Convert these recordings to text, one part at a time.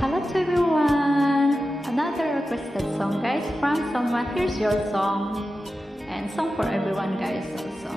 Hello to everyone! Another requested song guys from someone. Here's your song. And song for everyone guys also.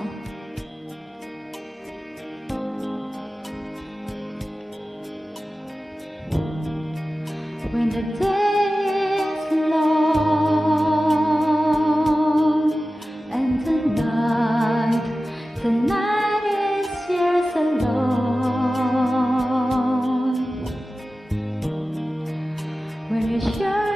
When the day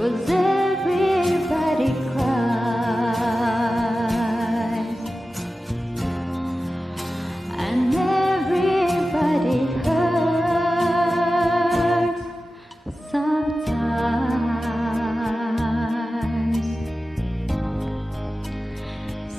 Cause everybody cries and everybody hurts sometimes.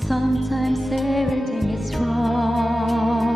Sometimes everything is wrong.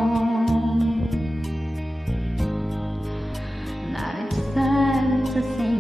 Now it's time to sing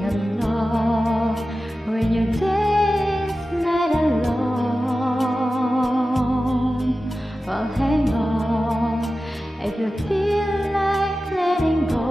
Well, hang on if you feel like letting go.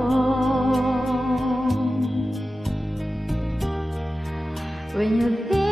When you feel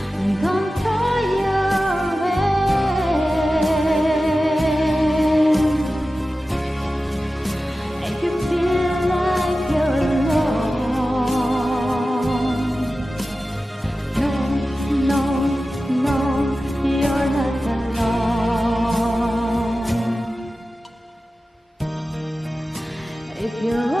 you.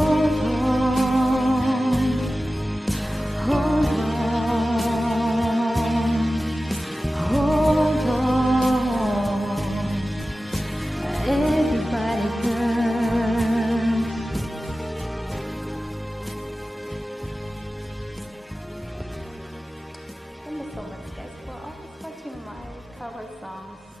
Our songs.